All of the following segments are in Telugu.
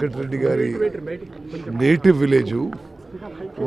వెంకటరెడ్డి గారి నేటివ్ విలేజ్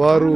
వారు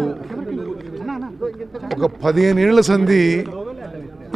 ఒక పదిహేను ఏళ్ళ సంధి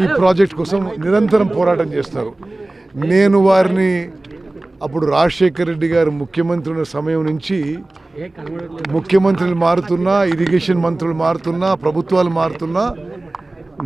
ఈ ప్రాజెక్ట్ కోసం నిరంతరం పోరాటం చేస్తారు. నేను వారిని అప్పుడు రాజశేఖర రెడ్డి గారు ముఖ్యమంత్రి ఉన్న సమయం నుంచి ముఖ్యమంత్రులు మారుతున్నా ఇరిగేషన్ మంత్రులు మారుతున్నా ప్రభుత్వాలు మారుతున్నా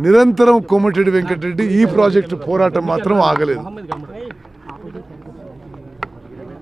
నిరంతరం కోమటిరెడ్డి వెంకటరెడ్డి ఈ ప్రాజెక్టు పోరాటం మాత్రం ఆగలేదు.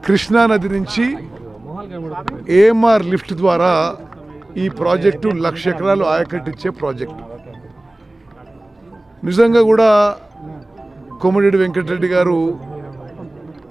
కృష్ణా నది నుంచి ఏఎంఆర్ లిఫ్ట్ ద్వారా ఈ ప్రాజెక్టు లక్ష ఎకరాలు ఆయకట్టించే ప్రాజెక్టు. నిజంగా కూడా కోమటిరెడ్డి వెంకటరెడ్డి గారు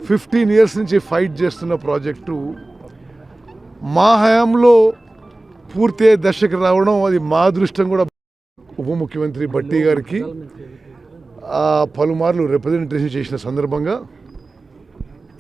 ఫిఫ్టీన్ ఇయర్స్ నుంచి ఫైట్ చేస్తున్న ప్రాజెక్టు. మా హయాంలో పూర్తి దశకు రావడం అది మా అదృష్టం కూడా. ఉప ముఖ్యమంత్రి భట్టి గారికి పలుమార్లు రిప్రజెంటేషన్ చేసిన సందర్భంగా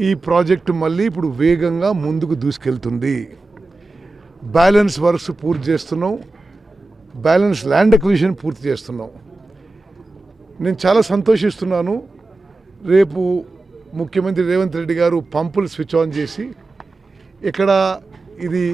ఈ ప్రాజెక్టు మళ్ళీ ఇప్పుడు వేగంగా ముందుకు దూసుకెళ్తుంది. బ్యాలెన్స్ వర్క్స్ పూర్తి చేస్తున్నాం. బ్యాలెన్స్ ల్యాండ్ అక్విజిషన్ పూర్తి చేస్తున్నాం. నేను చాలా సంతోషిస్తున్నాను. రేపు ముఖ్యమంత్రి రేవంత్ రెడ్డి గారు పంపులు స్విచ్ ఆన్ చేసి ఇక్కడ ఇది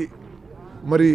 మరి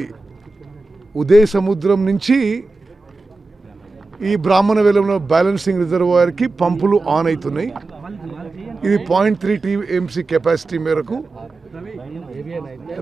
ఉదయ సముద్రం నుంచి ఈ బ్రాహ్మణ వెలంలో బ్యాలెన్సింగ్ రిజర్వాయర్కి పంపులు ఆన్ అవుతున్నాయి. ఇది పాయింట్ త్రీ టీఎంసీ కెపాసిటీ మేరకు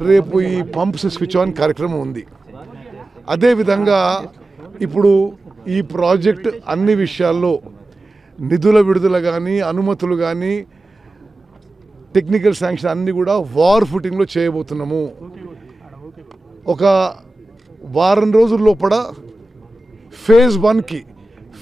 రేపు ఈ పంప్స్ స్విచ్ ఆన్ కార్యక్రమం ఉంది. అదేవిధంగా ఇప్పుడు ఈ ప్రాజెక్ట్ అన్ని విషయాల్లో నిధుల విడుదల కానీ అనుమతులు కానీ టెక్నికల్ శాంక్షన్ అన్నీ కూడా వార్ ఫుటింగ్లో చేయబోతున్నాము. ఒక వారం రోజుల లోపల ఫేజ్ వన్కి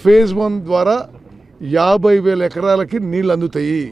ఫేజ్ వన్ ద్వారా యాభై వేల ఎకరాలకి నీళ్ళు అందుతాయి.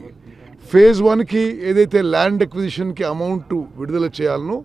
ఫేజ్ వన్కి ఏదైతే ల్యాండ్ ఎక్విజిషన్కి అమౌంట్ విడుదల చేయాలనో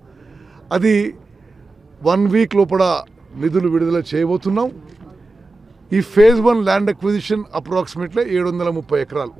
అది వన్ వీక్ లోపల నిధులు విడుదల చేయబోతున్నాం. ఈ phase one land acquisition approximately ఏడు వందల ముప్పై ఎకరాలు.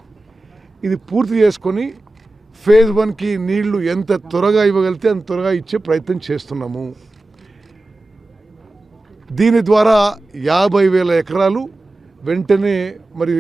ఇది పూర్తి చేసుకొని ఫేజ్ వన్కి నీళ్ళు ఎంత త్వరగా ఇవ్వగలిగితే అంత త్వరగా ఇచ్చే ప్రయత్నం చేస్తున్నాము. దీని ద్వారా యాభై వేల ఎకరాలు వెంటనే మరి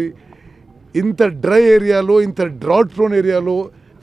ఇంత డ్రై ఏరియాలో ఇంత డ్రాట్ ప్రోన్ ఏరియాలో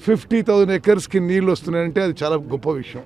ఫిఫ్టీ థౌజండ్ ఎకర్స్కి నీళ్ళు వస్తున్నాయంటే అది చాలా గొప్ప విషయం.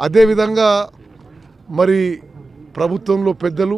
అదేవిధంగా మరి ప్రభుత్వంలో పెద్దలు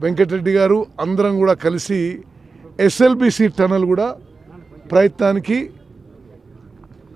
వెంకటరెడ్డి గారు అందరం కూడా కలిసి ఎస్ఎల్బిసి టనల్ కూడా ప్రయత్నానికి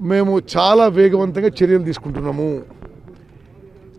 మేము చాలా వేగవంతంగా చర్యలు తీసుకుంటున్నాము.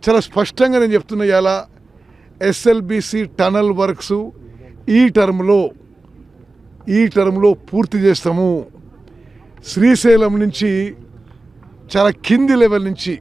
చాలా స్పష్టంగా నేను చెప్తున్నా ఇలా ఎస్ఎల్బిసి టనల్ వర్క్స్ ఈ టర్మ్లో ఈ టర్మ్లో పూర్తి చేస్తాము. శ్రీశైలం నుంచి చాలా కింది లెవెల్ నుంచి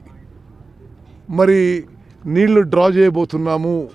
మరి నీళ్ళు డ్రా చేయబోతున్నాము.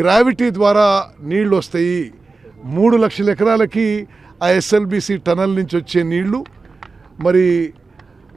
గ్రావిటీ ద్వారా నీళ్ళు వస్తాయి. మూడు లక్షల ఎకరాలకి ఆ ఎస్ఎల్బిసి టనల్ నుంచి వచ్చే నీళ్ళు. మరి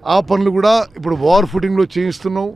ఆ పనులు కూడా ఇప్పుడు వార్ ఫుటింగ్లో చేయిస్తున్నాం.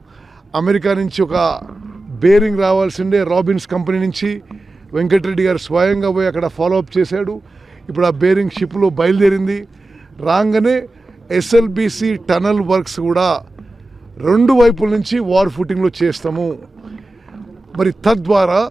అమెరికా నుంచి ఒక బేరింగ్ రావాల్సిందే రాబిన్స్ కంపెనీ నుంచి. వెంకటరెడ్డి గారు స్వయంగా పోయి అక్కడ ఫాలోఅప్ చేశాడు. ఇప్పుడు ఆ బేరింగ్ షిప్లో బయలుదేరింది. రాగానే ఎస్ఎల్బిసి టనల్ వర్క్స్ కూడా రెండు వైపుల నుంచి వార్ ఫుటింగ్లో చేస్తాము. మరి తద్వారా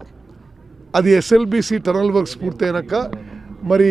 అది ఎస్ఎల్బిసి టనల్ వర్క్స్ పూర్తయినాక మరి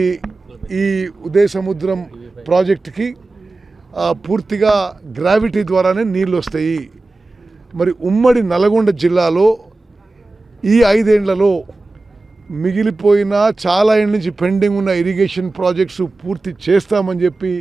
ఈ ఉదయ సముద్రం ప్రాజెక్టుకి పూర్తిగా గ్రావిటీ ద్వారానే నీళ్ళు వస్తాయి. మరి ఉమ్మడి నల్గొండ జిల్లాలో ఈ ఐదేండ్లలో మిగిలిపోయిన చాలా ఏళ్ళ నుంచి పెండింగ్ ఉన్న ఇరిగేషన్ ప్రాజెక్ట్స్ పూర్తి చేస్తామని చెప్పి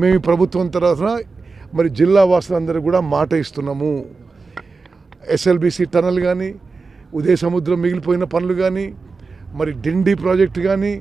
మేము ప్రభుత్వం తరఫున మరి జిల్లా వాసులందరూ కూడా మాట ఇస్తున్నాము. ఎస్ఎల్బిసి టనల్ కానీ ఉదయ సముద్రం మిగిలిపోయిన పనులు కానీ మరి డిండి ప్రాజెక్టు కానీ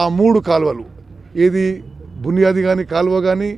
ఆ మూడు కాలువలు ఏది బునియాది కానీ కాలువ కానీ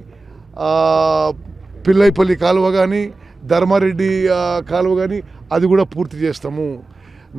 పిల్లైపల్లి కాలువ కానీ ధర్మారెడ్డి కాలువ కానీ అది కూడా పూర్తి చేస్తాము.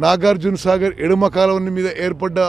నాగార్జున సాగర్ ఎడమ కాలువ మీద ఏర్పడ్డ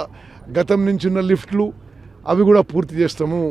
గతం నుంచి ఉన్న లిఫ్ట్లు అవి కూడా పూర్తి చేస్తాము.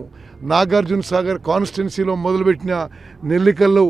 నాగార్జున సాగర్ కాన్స్టిట్యున్సీలో మొదలుపెట్టిన నెల్లికల్లో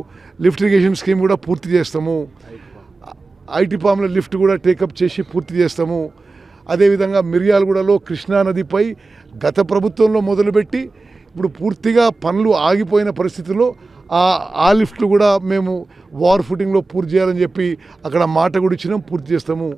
లిఫ్ట్ ఇరిగేషన్ స్కీమ్ కూడా పూర్తి చేస్తాము. ఐటీ పామ్ల లిఫ్ట్ కూడా టేకప్ చేసి పూర్తి చేస్తాము. అదేవిధంగా మిర్యాలగూడలో కృష్ణా నదిపై గత ప్రభుత్వంలో మొదలుపెట్టి ఇప్పుడు పూర్తిగా పనులు ఆగిపోయిన పరిస్థితుల్లో ఆ ఆ లిఫ్ట్లు కూడా మేము వార్ ఫుటింగ్లో పూర్తి చేయాలని చెప్పి అక్కడ మాట కూడా ఇచ్చినాం పూర్తి చేస్తాము.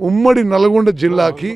ఉమ్మడి నల్గొండ జిల్లాకి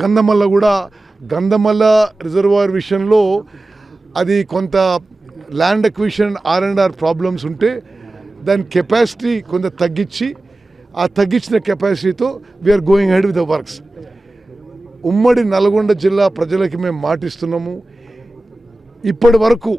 గంధమల్ల కూడా గంధమల్ల రిజర్వాయర్ విషయంలో అది కొంత land acquisition R and R problems ఉంటే దాని కెపాసిటీ కొంత తగ్గించి ఆ తగ్గించిన కెపాసిటీతో we're going head with the works ఉమ్మడి నల్గొండ జిల్లా ప్రజలకి మేము మాటిస్తున్నాము. ఇప్పటి వరకు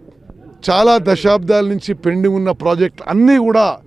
చాలా దశాబ్దాల నుంచి పెండింగ్ ఉన్న ప్రాజెక్ట్ అన్నీ కూడా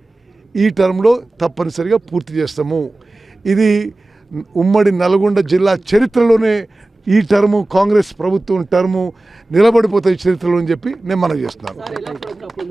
ఈ టర్మ్లో తప్పనిసరిగా పూర్తి చేస్తాము. ఇది ఉమ్మడి నల్గొండ జిల్లా చరిత్రలోనే ఈ టర్ము కాంగ్రెస్ ప్రభుత్వం టర్ము నిలబడిపోతాయి చరిత్రలో అని చెప్పి నేను మనవి చేస్తున్నాను.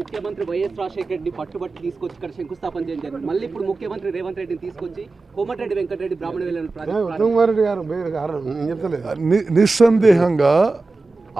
ముఖ్యమంత్రి వైఎస్ రాజశేఖర రెడ్డి పట్టుబట్టి తీసుకొచ్చి ఇక్కడ శంకుస్థాపన చేయడం మళ్ళీ ఇప్పుడు ముఖ్యమంత్రి రేవంత్ రెడ్డిని తీసుకొచ్చి కోమటిరెడ్డి వెంకటరెడ్డి బ్రాహ్మణ నిస్సందేహంగా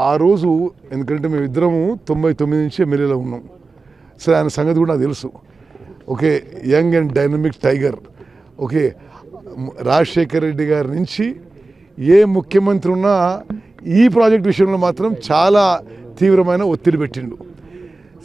ఆ రోజు ఎందుకంటే మేము ఇద్దరము తొంభై తొమ్మిది నుంచి ఎమ్మెల్యేలో ఉన్నాం. సరే ఆయన సంగతి కూడా నాకు తెలుసు. Okay young and dynamic tiger. Okay Rajasekhar Reddy గారి నుంచి ఏ ముఖ్యమంత్రి ఉన్నా ఈ ప్రాజెక్ట్ విషయంలో మాత్రం చాలా తీవ్రమైన ఒత్తిడి పెట్టిండు.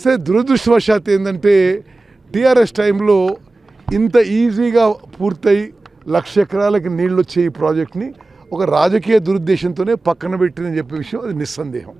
సరే దురదృష్టవశాత్తు ఏంటంటే టీఆర్ఎస్ టైంలో ఇంత ఈజీగా పూర్తయి లక్ష ఎకరాలకి నీళ్ళు వచ్చే ఈ ప్రాజెక్ట్ని ఒక రాజకీయ దురుద్దేశంతోనే పక్కన పెట్టిందని చెప్పే విషయం అది నిస్సందేహం.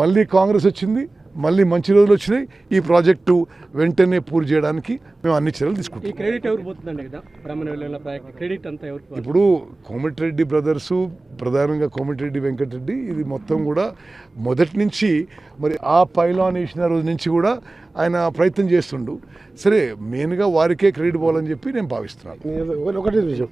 మళ్ళీ కాంగ్రెస్ వచ్చింది మళ్ళీ మంచి రోజులు వచ్చినాయి. ఈ ప్రాజెక్టు వెంటనే పూర్తి చేయడానికి మేము అన్ని చర్యలు ఈ తీసుకుంటాం క్రెడిట్ ఎవరు పోతుందండి కదా? బ్రాహ్మణ వెళ్ళిన ప్రాజెక్ట్ క్రెడిట్ అంతా ఎవరికి పోతుంది? ఇప్పుడు కోమటిరెడ్డి బ్రదర్సు ప్రధానంగా కోమటిరెడ్డి వెంకటరెడ్డి ఇది మొత్తం కూడా మొదటి నుంచి మరి ఆ పైలాన్ వేసిన రోజు నుంచి కూడా ఆయన ప్రయత్నం చేస్తుండు. సరే మెయిన్గా వారికే క్రెడిట్ పోవాలని చెప్పి నేను భావిస్తున్నాను. నేను ఒకటి- ఒకటి విషయం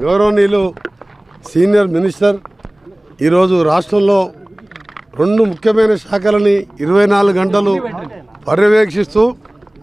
గౌరవనీయులు సీనియర్ మినిస్టర్ ఈరోజు రాష్ట్రంలో రెండు ముఖ్యమైన శాఖలని ఇరవై నాలుగు గంటలు పర్యవేక్షిస్తూ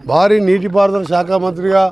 భారీ నీటిపారుదల శాఖ మంత్రిగా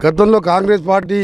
గతంలో కాంగ్రెస్ పార్టీ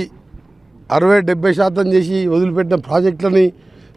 అరవై డెబ్బై శాతం చేసి వదిలిపెట్టిన ప్రాజెక్టులని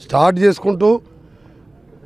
స్టార్ట్ చేసుకుంటూ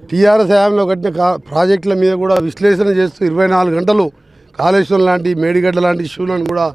టీఆర్ఎస్ హయాంలో కట్టిన కా- ప్రాజెక్టుల మీద కూడా విశ్లేషణ చేస్తూ ఇరవై నాలుగు గంటలు కాళేశ్వరం లాంటి మేడిగడ్డ లాంటి ఇష్యూలను కూడా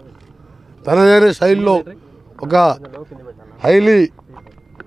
తనదైన శైలిలో ఒక హైలీ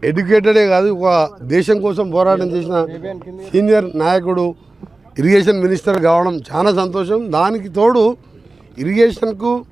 ఎడ్యుకేటెడే కాదు ఒక దేశం కోసం పోరాటం చేసిన సీనియర్ నాయకుడు ఇరిగేషన్ మినిస్టర్ కావడం చాలా సంతోషం. దానికి తోడు ఇరిగేషన్కు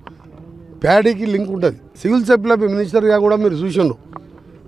ప్యాడీకి లింక్ ఉంటుంది. సివిల్ సప్లై మినిస్టర్గా కూడా మీరు చూసిండ్రు.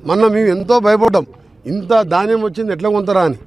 మొన్న మేము ఎంతో భయపడ్డాం. ఇంత ధాన్యం వచ్చింది ఎట్లా కొంతరా అని.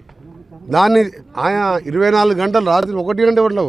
దాన్ని ఆయా ఇరవై నాలుగు గంటలు రాత్రి ఒకటి గంట పట్ల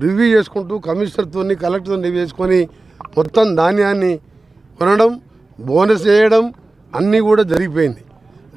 రివ్యూ చేసుకుంటూ కమిషనర్తో కలెక్టర్తో రివ్యూ చేసుకొని మొత్తం ధాన్యాన్ని కొనడం బోనస్ చేయడం అన్నీ కూడా జరిగిపోయింది.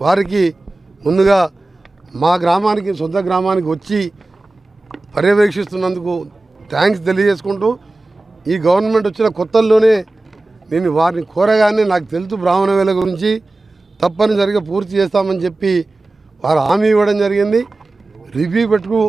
వారికి ముందుగా మా గ్రామానికి సొంత గ్రామానికి వచ్చి పర్యవేక్షిస్తున్నందుకు థ్యాంక్స్ తెలియజేసుకుంటూ ఈ గవర్నమెంట్ వచ్చిన కొత్తల్లోనే నేను వారిని కోరగానే నాకు తెలుసు బ్రాహ్మణ వేల గురించి. తప్పనిసరిగా పూర్తి చేస్తామని చెప్పి వారు హామీ ఇవ్వడం జరిగింది. రివ్యూ పెట్టుకు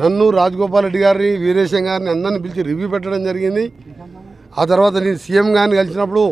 నన్ను రాజగోపాల్ రెడ్డి గారిని వీరేశం గారిని అందరిని పిలిచి రివ్యూ పెట్టడం జరిగింది. ఆ తర్వాత నేను సీఎం గారిని కలిసినప్పుడు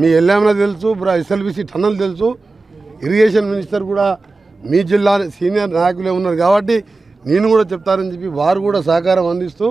మీ ఎల్ఎంలో తెలుసు ఎస్ఎల్బిసి టన్నల్ తెలుసు. ఇరిగేషన్ మినిస్టర్ కూడా మీ జిల్లా సీనియర్ నాయకులే ఉన్నారు కాబట్టి నేను కూడా చెప్తానని చెప్పి వారు కూడా సహకారం అందిస్తూ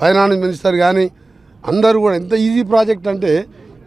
ఫైనాన్స్ మినిస్టర్ కానీ అందరూ కూడా ఎంత ఈజీ ప్రాజెక్ట్ అంటే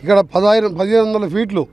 ఇక్కడ పదహారు పదిహేను వందల ఫీట్లు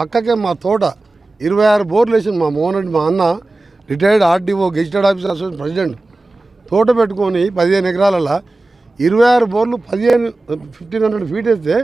పక్కకే మా తోట. ఇరవై ఆరు బోర్లు వేసింది మా మోహన్ రెడ్డి మా అన్న retired RDO gazetted officer association president. తోట పెట్టుకొని పదిహేను ఎకరాలలో ఇరవై ఆరు బోర్లు పదిహేను ఫిఫ్టీన్ హండ్రెడ్ ఫీట్ వేస్తే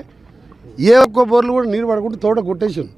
ఏ ఒక్క బోర్లు కూడా నీరు పడకుండా తోట కొట్టేసాం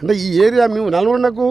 అంటే ఈ ఏరియా మేము నల్గొండకు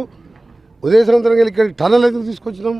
ఉదయసంతరం వెళ్ళి ఇక్కడ టనల్ ఎందుకు తీసుకొచ్చినాం?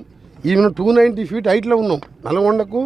ఈవెన్ టూ నైంటీ ఫీట్ హైట్లో ఉన్నాం. నల్గొండకు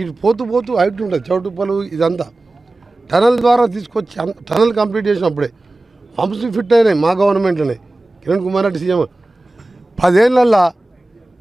ఇటు పోతూ పోతూ హైట్ ఉంటుంది. చౌటుప్పలు ఇదంతా. టనల్ ద్వారా తీసుకొచ్చి టనల్ కంప్లీట్ చేసినప్పుడే పంప్స్ ఫిట్ అయినాయి మా గవర్నమెంట్లోనే కిరణ్ కుమార్ రెడ్డి సీఎం. పదేళ్ళల్లో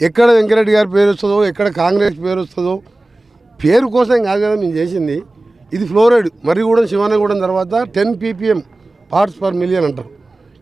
ఎక్కడ వెంకరెడ్డి గారి పేరు వస్తుందో ఎక్కడ కాంగ్రెస్ పేరు వస్తుందో పేరు కోసం కాదు కదా మేము చేసింది. ఇది ఫ్లోరైడ్ మర్రిగూడెం శివానగూడెం తర్వాత ten PPM parts per million అంటారు.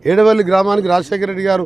ఏడవల్లి గ్రామానికి రాజశేఖర రెడ్డి గారు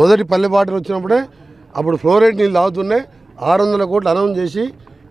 మొదటి పల్లెబాటలు వచ్చినప్పుడే అప్పుడు ఫ్లోరైడ్ నీళ్ళు తాగుతున్నాయి. ఆరు వందల కోట్లు అనౌన్స్ చేసి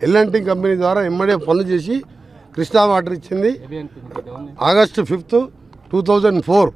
ఎల్ఎన్టీ కంపెనీ ద్వారా ఎమ్మడే పనులు చేసి కృష్ణా వాటర్ ఇచ్చింది. August fifth two thousand four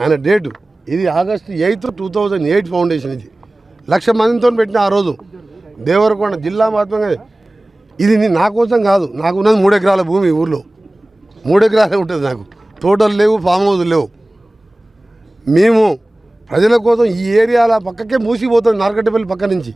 ఆయన డేటు. ఇది August eighth two thousand eight foundation ఇది. లక్ష మందితో పెట్టిన ఆ రోజు. దేవరకొండ జిల్లా మాత్రమే ఇది నా కోసం కాదు. నాకు ఉన్నది మూడు ఎకరాల భూమి ఊర్లో. మూడు ఎకరాలే ఉంటుంది నాకు. తోటలు లేవు ఫామ్ హౌస్ లేవు. మేము ప్రజల కోసం ఈ ఏరియాల పక్కకే మూసిపోతుంది నారకట్టపల్లి పక్క నుంచి.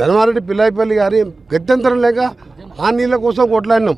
ధనమారెడ్డి పిల్లాయిపల్లి గారి గత్యంతరం లేక ఆ నీళ్ళ కోసం కొట్లాడినాం.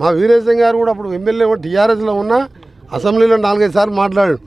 మా వీరేశం గారు కూడా అప్పుడు ఎమ్మెల్యే టీఆర్ఎస్లో ఉన్న అసెంబ్లీలో నాలుగైదు సార్లు మాట్లాడాడు.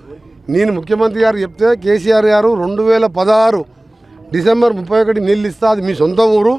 నేను ముఖ్యమంత్రి గారు చెప్తే కేసీఆర్ గారు రెండు వేల పదహారు డిసెంబర్ ముప్పై ఒకటి నీళ్ళు ఇస్తా అది మీ సొంత ఊరు.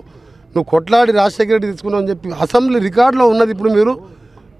నువ్వు కొట్లాడి రాజశేఖర రెడ్డి తీసుకున్నావు అని చెప్పి అసెంబ్లీ రికార్డులో ఉన్నది ఇప్పుడు మీరు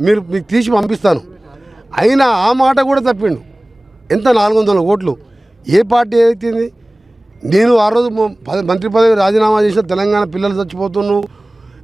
మీరు మీకు తీసి పంపిస్తాను. అయినా ఆ మాట కూడా తప్పిండు. ఎంత నాలుగు వందల ఓట్లు? ఏ పార్టీ ఏదైతుంది? నేను ఆ రోజు పద- మంత్రి పదవి రాజీనామా చేసిన తెలంగాణ పిల్లలు చచ్చిపోతున్నావు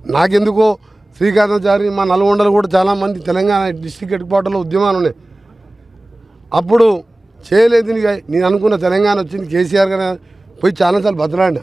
నాకెందుకో శ్రీకాంతాచారి మా నల్గొండలు కూడా చాలామంది తెలంగాణ డిస్టిక్ హెడ్ క్వార్టర్లో ఉద్యమాలు ఉన్నాయి. అప్పుడు చేయలేదు నేను అనుకున్న తెలంగాణ వచ్చింది కేసీఆర్ గారు పోయి చాలాసార్లు బతలాడినా.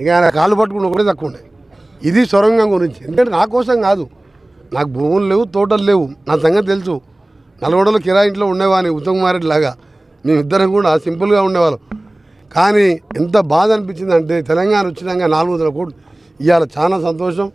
ఇక ఆయన కాళ్ళు పట్టుకుని ఒకటే తక్కువ ఉన్నాయి ఇది సొరంగం గురించి. ఎందుకంటే నా కోసం కాదు. నాకు భూములు లేవు తోటలు లేవు. నా సంగతి తెలుసు. నల్గొండలో కిరాయి ఇంట్లో ఉండేవాని ఉత్తమ్ కుమార్ లాగా. మేమిద్దరం కూడా సింపుల్గా ఉండేవాళ్ళం. కానీ ఎంత బాధ అనిపించింది అంటే తెలంగాణ వచ్చినాక నాలుగు వందల కోట్లు ఇవాళ చాలా సంతోషం.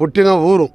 పుట్టిన ఊరు.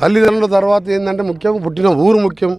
తల్లిదండ్రుల తర్వాత ఏంటంటే ముఖ్యం పుట్టిన ఊరు ముఖ్యం.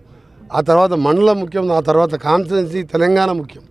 ఆ తర్వాత మండలం ముఖ్యం ఆ తర్వాత కాన్స్టిట్యున్సీ తెలంగాణ ముఖ్యం.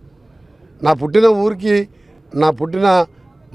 నా పుట్టిన ఊరికి నా పుట్టిన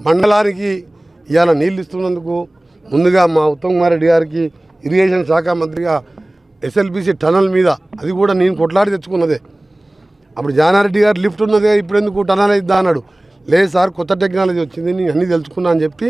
మండలానికి ఇవాళ నీళ్ళు ఇస్తున్నందుకు ముందుగా మా ఉత్తమ్ కుమార్ రెడ్డి గారికి ఇరిగేషన్ శాఖ మంత్రిగా ఎస్ఎల్బిసి టనల్ మీద అది కూడా నేను కొట్లాడి తెచ్చుకున్నదే. అప్పుడు జానారెడ్డి గారు లిఫ్ట్ ఉన్నదే ఇప్పుడు ఎందుకు టనల్ ఇద్దా అన్నాడు. లేదు సార్ కొత్త టెక్నాలజీ వచ్చింది నేను అన్నీ తెలుసుకున్నా అని చెప్పి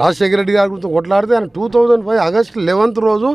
రాజశేఖర రెడ్డి గారి గురించి కొట్లాడితే ఆయన two thousand five August eleventh రోజు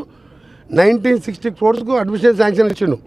నైన్టీన్ సిక్స్టీ క్రోర్స్కు అడ్మిషన్ శాంక్షన్ ఇచ్చిండు.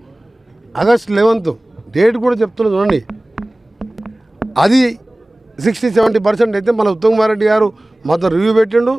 ఆగస్ట్ లెవెన్త్ డేట్ కూడా చెప్తున్నా చూడండి. అది సిక్స్టీ సెవెంటీ పర్సెంట్ అయితే మన ఉత్తమ్ కుమార్ రెడ్డి గారు మాతో రివ్యూ పెట్టిండు.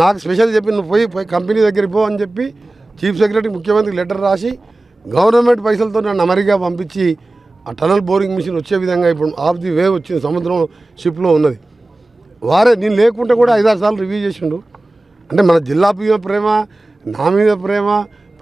నాకు స్పెషల్ చెప్పి నువ్వు పోయి పోయి కంపెనీ దగ్గరికి పో అని చెప్పి చీఫ్ సెక్రటరీ ముఖ్యమంత్రికి లెటర్ రాసి గవర్నమెంట్ పైసలతో నన్ను అమెరికా పంపించి ఆ టనల్ బోరింగ్ మిషన్ వచ్చే విధంగా ఇప్పుడు ఆఫ్ ది వే వచ్చింది సముద్రం షిప్లో ఉన్నది. వారే నేను లేకుంటే కూడా ఐదారు సార్లు రివ్యూ చేసిండు. అంటే మన జిల్లా మీద ప్రేమ నా మీద ప్రేమ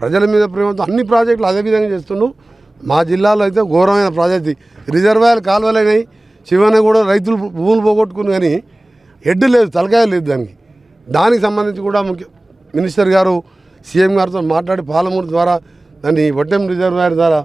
ప్రజల మీద ప్రేమతో అన్ని ప్రాజెక్టులు అదే విధంగా చేస్తుండు. మా జిల్లాలో అయితే ఘోరమైన ప్రాజెక్ట్. రిజర్వాయర్ కాలువలైనాయి శివన కూడా రైతులు భూములు పోగొట్టుకుని కానీ హెడ్ లేదు తలకాయ లేదు దానికి. దానికి సంబంధించి కూడా ముఖ్య మినిస్టర్ గారు సీఎం గారితో మాట్లాడి పాలమూరు ద్వారా దాన్ని వడ్డెం రిజర్వాయర్ ద్వారా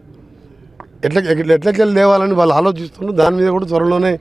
ఎట్లా ఎట్లకెళ్ళి లేవాలని వాళ్ళు ఆలోచిస్తున్నారు దాని మీద కూడా త్వరలోనే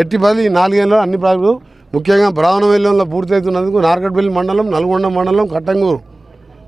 ఎట్టి పది నాలుగేళ్ళు అన్ని ప్రాజెక్టులు ముఖ్యంగా బ్రాహ్మణవెల్లంలో పూర్తవుతున్నందుకు నార్కట్పల్లి మండలం నల్గొండ మండలం కట్టంగూరు.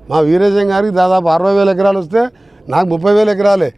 మా వీరేశం గారికి దాదాపు అరవై వేల ఎకరాలు వస్తే నాకు ముప్పై వేల ఎకరాలే.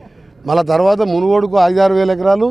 మళ్ళీ తర్వాత మునుగోడుకు ఐదారు వేల ఎకరాలు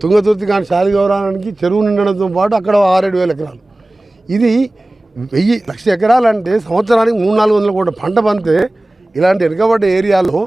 తుంగతుర్తి కానీ శాలి గౌరవానికి చెరువు నిండడంతో పాటు అక్కడ ఆరేడు వేల ఎకరాలు. ఇది వెయ్యి లక్ష ఎకరాలు అంటే సంవత్సరానికి మూడు నాలుగు వందల కోట్ల పంట పంతే ఇలాంటి వెనుకబడ్డ ఏరియాలో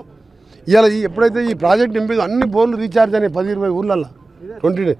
ఇవాళ ఎప్పుడైతే ఈ ప్రాజెక్ట్ నింపిందో అన్ని బోర్లు రీఛార్జ్ అయినాయి పది ఇరవై ఊర్లల్లో. Twenty day.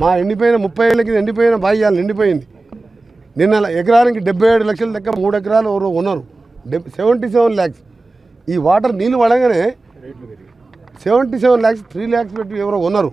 మా ఎండిపోయిన ముప్పై ఏళ్ళ కింద ఎండిపోయిన బావి ఇవాళ ఎండిపోయింది నిన్న ఎకరానికి డెబ్బై ఏడు లక్షల లెక్క మూడు ఎకరాలు ఎవరో ఉన్నారు సెవెంటీ సెవెన్ ల్యాక్స్. ఈ వాటర్ నీళ్ళు పడగానే seventy seven lakhs three lakhs పెట్టి ఎవరో ఉన్నారు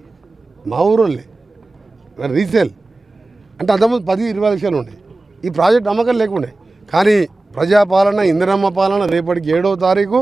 మా ఊరోళ్ళే రీసేల్. అంటే అంతకుముందు పది ఇరవై లక్షలు ఉండే. ఈ ప్రాజెక్ట్ అమ్మకం లేకుండే. కానీ ప్రజాపాలన ఇందిరమ్మ పాలన రేపటికి ఏడవ తారీఖు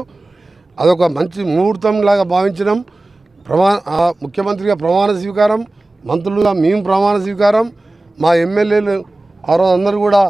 అదొక మంచి ముహూర్తం లాగా భావించడం ప్రమా ముఖ్యమంత్రిగా ప్రమాణ స్వీకారం మంత్రులుగా మేము ప్రమాణ స్వీకారం మా ఎమ్మెల్యేలు ఆ రోజు అందరూ కూడా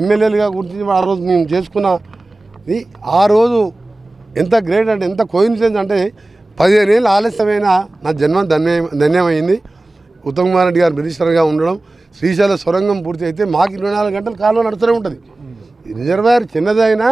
ఎమ్మెల్యేలుగా గుర్తించి ఆ రోజు మేము చేసుకున్న ఆ రోజు ఎంత గ్రేట్ అంటే ఎంత కోయిన్సిడెన్స్ అంటే పదిహేను ఏళ్ళు ఆలస్యమైన నా జన్మ ధన్య ధన్యమైంది. ఉత్తమ్ కుమార్ రెడ్డి గారు మినిస్టర్గా ఉండడం శ్రీశైల సొరంగం పూర్తి అయితే మాకు ఇరవై నాలుగు గంటలు కాలువ నడుస్తూనే ఉంటుంది. రిజర్వాయర్ చిన్నదైనా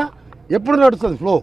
ఎప్పుడు నడుస్తుంది ఫ్లో.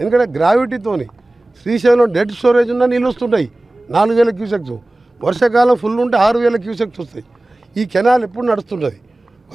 ఎందుకంటే గ్రావిటీతోని శ్రీశైలం డెడ్ స్టోరేజ్ ఉన్న నీళ్ళు వస్తుంటాయి నాలుగు వేల క్యూసెక్స్. వర్షాకాలం ఫుల్ ఉంటే ఆరు వేల క్యూసెక్స్ వస్తాయి. ఈ కెనాల్ ఎప్పుడు నడుస్తుంటుంది?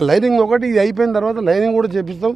లైనింగ్ ఒకటి ఇది అయిపోయిన తర్వాత లైనింగ్ కూడా చేపిస్తాం.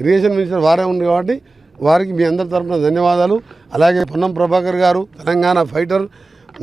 ఇరిగేషన్ మినిస్టర్ వారే ఉంది కాబట్టి వారికి మీ అందరి తరఫున ధన్యవాదాలు. అలాగే పొన్నం ప్రభాకర్ గారు తెలంగాణ ఫైటర్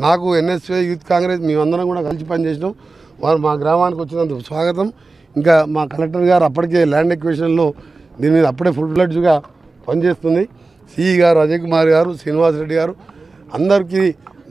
నాకు ఎన్ఎస్ఏ యూత్ కాంగ్రెస్ మేమందరం కూడా కలిసి పనిచేసినాం. వారు మా గ్రామానికి వచ్చినందుకు స్వాగతం. ఇంకా మా కలెక్టర్ గారు అప్పటికే ల్యాండ్ ఎక్వేషన్లో దీని మీద అప్పుడే ఫుల్ ఫ్లెడ్జ్గా పనిచేస్తుంది. సిఈ గారు అజయ్ కుమార్ గారు శ్రీనివాస్ రెడ్డి గారు అందరికీ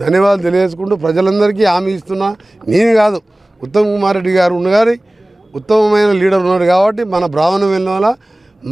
ధన్యవాదాలు తెలియజేసుకుంటూ ప్రజలందరికీ హామీ ఇస్తున్నా. నేను కాదు ఉత్తమ్ కుమార్ రెడ్డి గారు ఉన్నగారి ఉత్తమమైన లీడర్ ఉన్నాడు కాబట్టి మన బ్రాహ్మణ వెళ్ళిన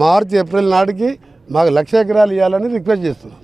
మార్చి ఏప్రిల్ నాటికి మాకు లక్ష ఎకరాలు ఇవ్వాలని రిక్వెస్ట్ చేస్తున్నాం.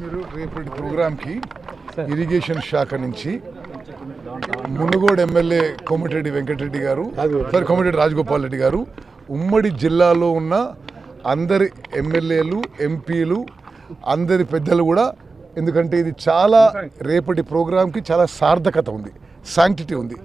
మీరు రేపటి ప్రోగ్రామ్కి ఇరిగేషన్ శాఖ నుంచి మునుగోడు ఎమ్మెల్యే కోమటిరెడ్డి వెంకటరెడ్డి గారు సారీ కోమటిరెడ్డి రాజగోపాల్ రెడ్డి గారు ఉమ్మడి జిల్లాలో ఉన్న అందరి ఎమ్మెల్యేలు ఎంపీలు అందరి పెద్దలు కూడా ఎందుకంటే ఇది చాలా రేపటి ప్రోగ్రాంకి చాలా సార్థకత ఉంది. శాంక్టిటీ ఉంది.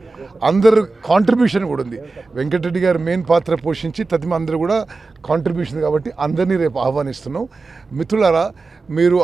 అందరు కాంట్రిబ్యూషన్ కూడా ఉంది. వెంకటరెడ్డి గారు మెయిన్ పాత్ర పోషించి తదిమ అందరూ కూడా కాంట్రిబ్యూషన్ కాబట్టి అందరినీ రేపు ఆహ్వానిస్తున్నాం. మిత్రులారా మీరు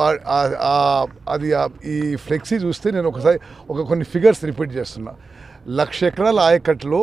అది ఈ ఫ్లెక్సీ చూస్తే నేను ఒకసారి ఒక కొన్ని ఫిగర్స్ రిపీట్ చేస్తున్నా. లక్ష ఎకరాల ఆయకట్టులో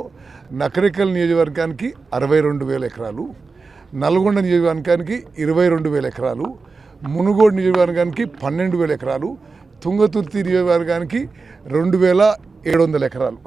నకరికల్ నియోజకవర్గానికి అరవై రెండు వేల ఎకరాలు నల్గొండ నియోజకవర్గానికి ఇరవై రెండు వేల ఎకరాలు మునుగోడు నియోజకవర్గానికి పన్నెండు వేల ఎకరాలు తుంగతుర్తి నియోజకవర్గానికి రెండు వేల ఏడు వందల ఎకరాలు.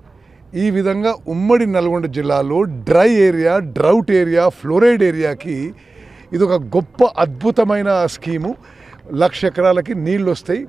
ఈ విధంగా ఉమ్మడి నల్గొండ జిల్లాలో dry area drought area fluoride ఏరియాకి ఇది ఒక గొప్ప అద్భుతమైన స్కీము. లక్ష ఎకరాలకి నీళ్ళు వస్తాయి.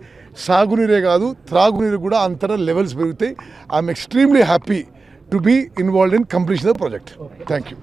సాగునీరే కాదు త్రాగునీరు కూడా అంతటా లెవెల్స్ పెరుగుతాయి. I'm extremely happy to be involved in completion the project. Thank you